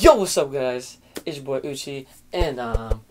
Yo, what's up, guys? It's your boy Uchi, and um,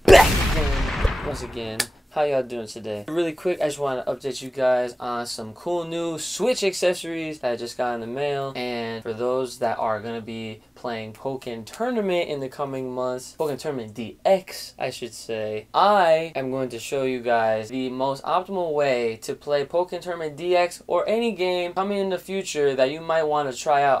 back again, once again. How y'all doing today? Really quick, I just want to update you guys on some cool new Switch accessories that I just got in the mail. And for those that are going to be playing Pokken Tournament in the coming months, Pokken Tournament DX, I should say, I am going to show you guys the most optimal way to play Pokken Tournament DX or any game coming in the future that you might want to try out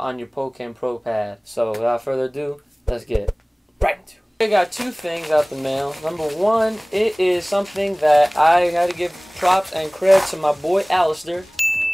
on your Pokken Pro Pad. So without further ado, let's get right into it. I got two things out the mail. Number one, it is something that I had to give props and credit to my boy Alistair.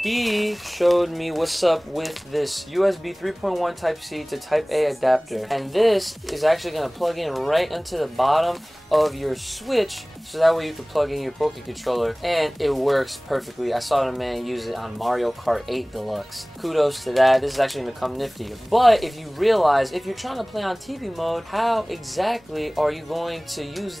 He showed me what's up with this USB 3.1 Type-C to Type-A adapter. And this is actually going to plug in right into the bottom of your Switch so that way you can plug in your Poke controller and it works perfectly. I saw the man use it on Mario Kart 8 Deluxe. Kudos to that. This is actually going to come nifty. But if you realize, if you're trying to play on TV mode, how exactly are you going to use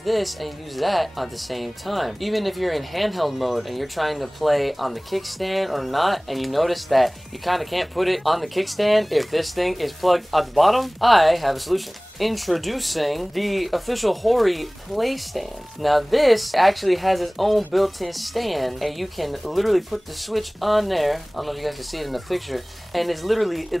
this and use that at the same time? Even if you're in handheld mode and you're trying to play on the kickstand or not, and you notice that you kind of can't put it on the kickstand if this thing is plugged at the bottom, I have a solution introducing the official Hori play stand. Now this actually has its own built-in stand and you can literally put the switch on there. I don't know if you guys can see it in the picture and it's literally, it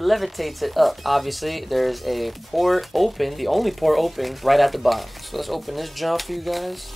levitates it up. Obviously there's a port open, the only port open right at the bottom. So let's open this jump for you guys.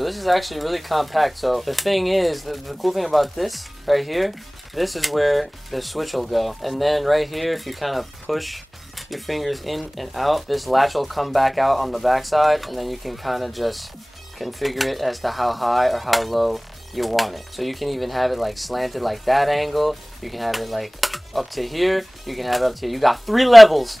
So this is actually really compact. So the thing is, the, the cool thing about this right here this is where the switch will go. And then right here, if you kind of push your fingers in and out, this latch will come back out on the backside and then you can kind of just configure it as to how high or how low you want it. So you can even have it like slanted like that angle. You can have it like up to here. You can have it up to here. You got three levels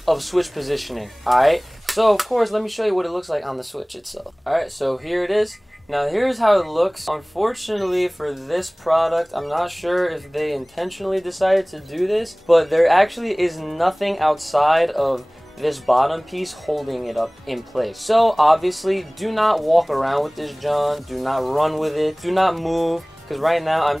of switch positioning. Alright. So of course, let me show you what it looks like on the switch itself. Alright, so here it is. Now here's how it looks. Unfortunately for this product, I'm not sure if they intentionally decided to do this, but there actually is nothing outside of this bottom piece holding it up in place. So obviously, do not walk around with this John. Do not run with it. Do not move because right now I'm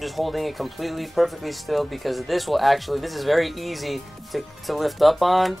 just holding it completely perfectly still because this will actually, this is very easy to, to lift up on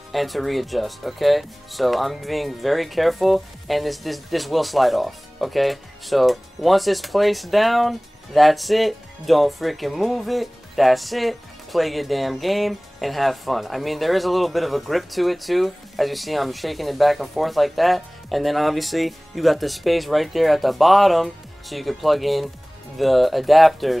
and to readjust, okay? So I'm being very careful and this, this, this will slide off, okay? So once it's placed down, that's it. Don't freaking move it. That's it. Play your damn game and have fun. I mean, there is a little bit of a grip to it too. As you see, I'm shaking it back and forth like that. And then obviously, you got the space right there at the bottom so you could plug in the adapter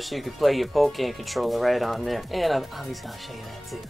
so you could play your Pokken controller right on there. And I'm obviously gonna show you that too.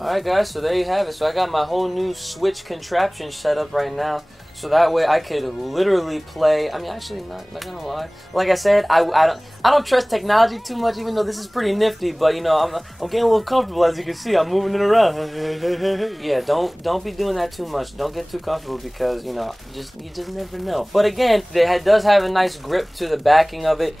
Alright guys, so there you have it. So I got my whole new Switch contraption set up right now. So that way I could literally play. I mean, actually, not, not gonna lie. Like I said, I, I don't I don't trust technology too much, even though this is pretty nifty. But you know, I'm I'm getting a little comfortable as you can see. I'm moving it around. yeah, don't don't be doing that too much. Don't get too comfortable because you know, just you just never know. But again, it does have a nice grip to the backing of it.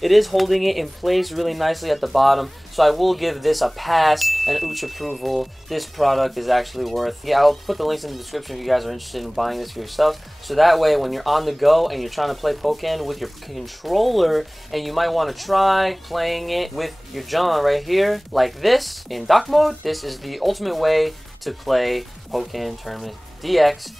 It is holding it in place really nicely at the bottom. So I will give this a pass and Uch approval. This product is actually worth. Yeah, I'll put the links in the description if you guys are interested in buying this for yourself. So that way, when you're on the go and you're trying to play Pokken with your controller, and you might want to try playing it with your John right here, like this, in dock mode, this is the ultimate way to play Pokken Tournament DX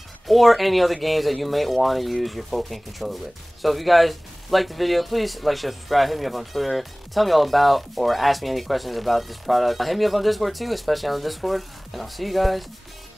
or any other games that you might want to use your Pokken controller with. So if you guys like the video, please like, share, subscribe, hit me up on Twitter, tell me all about or ask me any questions about this product. Hit me up on Discord too, especially on Discord, and I'll see you guys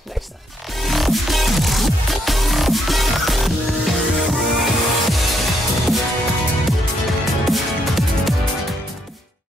next time.